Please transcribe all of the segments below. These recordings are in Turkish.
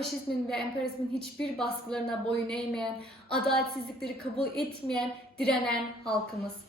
faşizmin ve emperyalizmin hiçbir baskılarına boyun eğmeyen, adaletsizlikleri kabul etmeyen, direnen halkımız.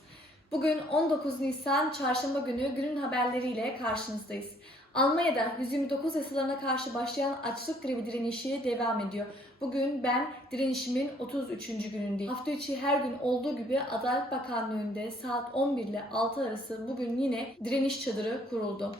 Bugün 19 Nisan Çarşamba günü günün haberleriyle karşınızdayız. Almanya'da 129 yasalarına karşı başlayan açlık grevi direnişi devam ediyor. Bugün ben direnişimin 33. günündeyim. Hafta içi her gün olduğu gibi Adalet Bakanlığı önünde saat 11 ile 6 arası bugün yine direniş çadırı kuruldu.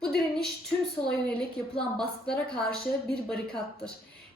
Bu direniş tüm sola yönelik yapılan baskılara karşı bir barikattır.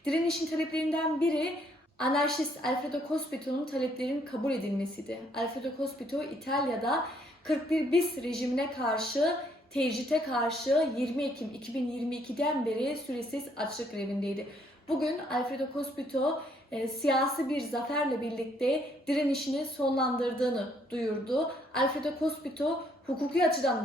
Direnişin taleplerinden biri anarşist Alfredo Cospito'nun taleplerinin kabul edilmesiydi. Alfredo Cospito İtalya'da 41 bis rejimine karşı tecrite karşı 20 Ekim 2022'den beri süresiz açlık grevindeydi. Bugün Alfredo Cospito e, siyasi bir zaferle birlikte direnişini sonlandırdığını duyurdu. Alfredo Cospito hukuki açıdan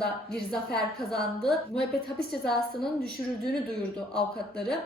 da bir zafer kazandı. Müebbet hapis cezasının düşürüldüğünü duyurdu avukatları.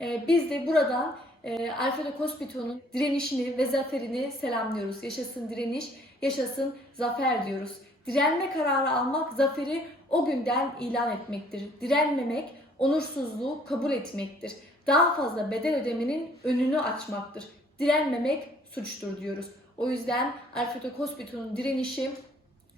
E, biz de buradan e, Alfredo Cospito'nun direnişini ve zaferini selamlıyoruz. Yaşasın direniş, yaşasın zafer diyoruz. Direnme kararı almak zaferi o günden ilan etmektir. Direnmemek onursuzluğu kabul etmektir. Daha fazla bedel ödemenin önünü açmaktır. Direnmemek suçtur diyoruz. O yüzden Alfredo Cospito'nun direnişi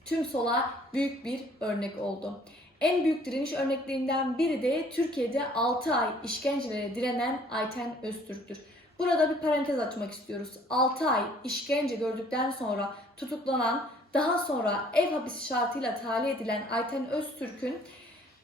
tüm sola büyük bir örnek oldu. En büyük direniş örneklerinden biri de Türkiye'de 6 ay işkencelere direnen Ayten Öztürk'tür. Burada bir parantez açmak istiyoruz. 6 ay işkence gördükten sonra tutuklanan, daha sonra ev hapisi şartıyla tahliye edilen Ayten Öztürk'ün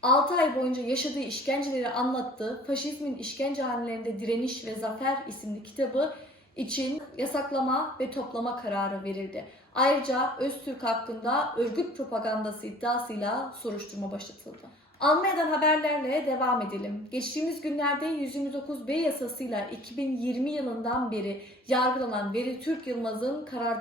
6 ay boyunca yaşadığı işkenceleri anlattığı Faşizmin İşkencehanelerinde Direniş ve Zafer isimli kitabı için yasaklama ve toplama kararı verildi. Ayrıca Öztürk hakkında örgüt propagandası iddiasıyla soruşturma başlatıldı. Almanya'dan haberlerle devam edelim. Geçtiğimiz günlerde 129B yasasıyla 2020 yılından beri yargılanan Veri Türk Yılmaz'ın karar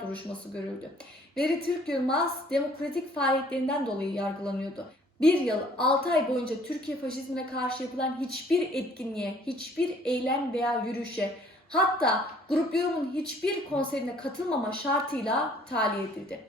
duruşması görüldü. Veri Türk Yılmaz demokratik faaliyetlerinden dolayı yargılanıyordu. Bir yıl 6 ay boyunca Türkiye faşizmine karşı yapılan hiçbir etkinliğe, hiçbir eylem veya yürüyüşe, hatta grup yorumun hiçbir konserine katılmama şartıyla tahliye edildi.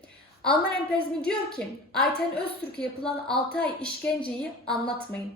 Alman emperyalizmi diyor ki Ayten Öztürk'e yapılan 6 ay işkenceyi anlatmayın.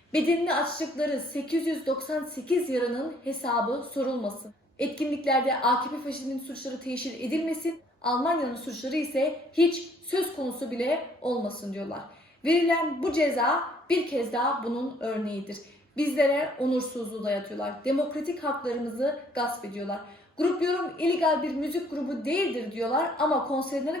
Bedenini açtıkları 898 yaranın hesabı sorulmasın. Etkinliklerde AKP faşizmin suçları teşhir edilmesin. Almanya'nın suçları ise hiç söz konusu bile olmasın diyorlar. Verilen bu ceza bir kez daha bunun örneğidir. Bizlere onursuzluğu dayatıyorlar. Demokratik haklarımızı gasp ediyorlar. Grup yorum illegal bir müzik grubu değildir diyorlar ama konserlerine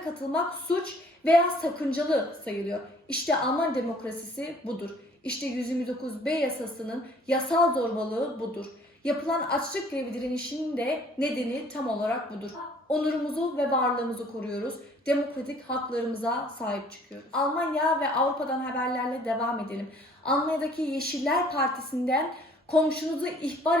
katılmak suç veya sakıncalı sayılıyor. İşte Alman demokrasisi budur. İşte 129B yasasının yasal zorbalığı budur. Yapılan açlık grevi direnişinin de nedeni tam olarak budur. Onurumuzu ve varlığımızı koruyoruz. Demokratik haklarımıza sahip çıkıyoruz. Almanya ve Avrupa'dan haberlerle devam edelim. Almanya'daki Yeşiller Partisi'nden komşunuzu ihbar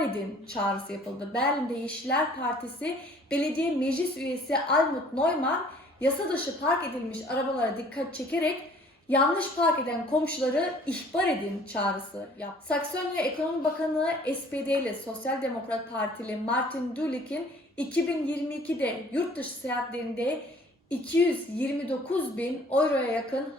edin çağrısı yapıldı. Berlin'de Yeşiller Partisi belediye meclis üyesi Almut Neumann yasa dışı park edilmiş arabalara dikkat çekerek yanlış park eden komşuları ihbar edin çağrısı yaptı. Saksonya Ekonomi Bakanı SPD'li Sosyal Demokrat Partili Martin Dulik'in 2022'de yurt dışı seyahatlerinde 229 bin euroya yakın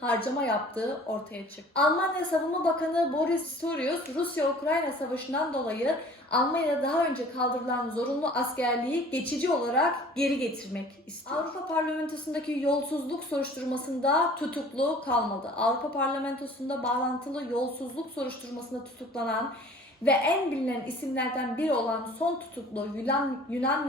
harcama yaptığı ortaya çıktı. Almanya Savunma Bakanı Boris Pistorius, Rusya-Ukrayna savaşından dolayı Almanya'da daha önce kaldırılan zorunlu askerliği geçici olarak geri getirmek istiyor. Avrupa Parlamentosu'ndaki yolsuzluk soruşturmasında tutuklu kalmadı. Avrupa Parlamentosu'nda bağlantılı yolsuzluk soruşturmasında tutuklanan ve en bilinen isimlerden biri olan son tutuklu Yunan, Yunan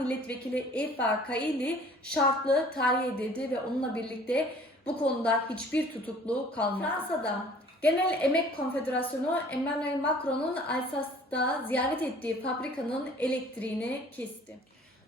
milletvekili Eva Kaili şartlı tahliye edildi ve onunla birlikte bu konuda hiçbir tutuklu kalmadı. Fransa'da Genel Emek Konfederasyonu Emmanuel Macron'un Alsace'da ziyaret ettiği fabrikanın elektriğini kesti.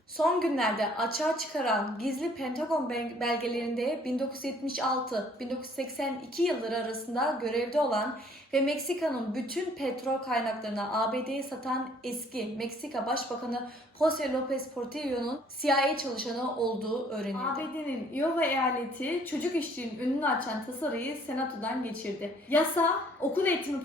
Son günlerde açığa çıkaran gizli Pentagon belgelerinde 1976-1982 yılları arasında görevde olan ve Meksika'nın bütün petrol kaynaklarını ABD'ye satan eski Meksika Başbakanı Jose Lopez Portillo'nun CIA çalışanı olduğu öğrenildi. ABD'nin Iowa eyaleti çocuk işçiliğinin önünü açan tasarıyı senatodan geçirdi. Yasa okul eğitimi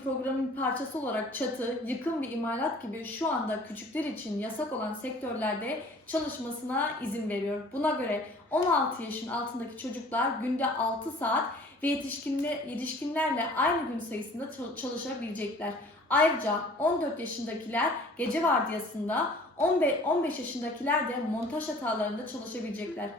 programının parçası olarak çatı, yıkım ve imalat gibi şu anda küçükler için yasak olan sektörlerde çalışmasına izin veriyor. Buna göre 16 yaşın altındaki çocuklar günde 6 saat ve yetişkinler, yetişkinlerle aynı gün sayısında çalışabilecekler. Ayrıca 14 yaşındakiler gece vardiyasında, 15 15 yaşındakiler de montaj hatalarında çalışabilecekler.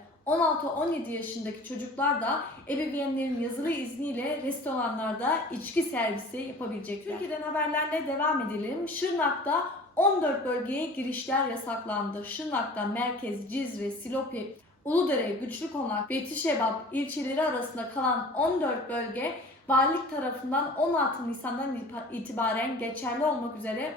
16-17 yaşındaki çocuklar da ebeveynlerin yazılı izniyle restoranlarda içki servisi yapabilecekler. Türkiye'den haberlerle devam edelim. Şırnak'ta 14 bölgeye girişler yasaklandı. Şırnak'ta merkez, Cizre, Silopi, Uludere, Güçlükonak, Betişebap ilçeleri arasında kalan 14 bölge valilik tarafından 16 Nisan'dan itibaren geçerli olmak üzere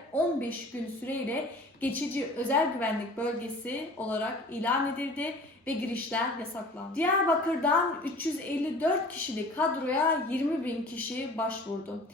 15 gün süreyle geçici özel güvenlik bölgesi olarak ilan edildi ve girişler yasaklandı. Diyarbakır'dan 354 kişilik kadroya 20 bin kişi başvurdu.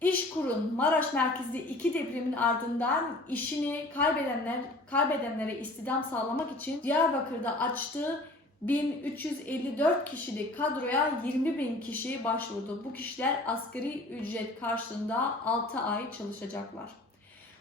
İşkur'un Maraş merkezli iki depremin ardından işini kaybedenler kaybedenlere istihdam sağlamak için Diyarbakır'da açtığı 1354 kişilik kadroya 20 bin kişi başvurdu. Bu kişiler asgari ücret karşılığında 6 ay çalışacaklar.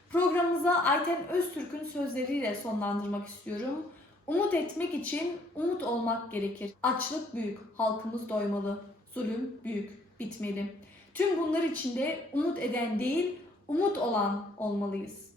Programımıza Ayten Öztürk'ün sözleriyle sonlandırmak istiyorum. Umut etmek için umut olmak gerekir. Açlık büyük, halkımız doymalı. Zulüm büyük, bitmeli. Tüm bunlar içinde umut eden değil, umut olan olmalıyız.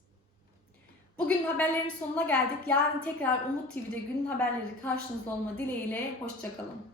Bugün haberlerin sonuna geldik. Yarın tekrar Umut TV'de günün haberleri karşınızda olma dileğiyle. Hoşçakalın.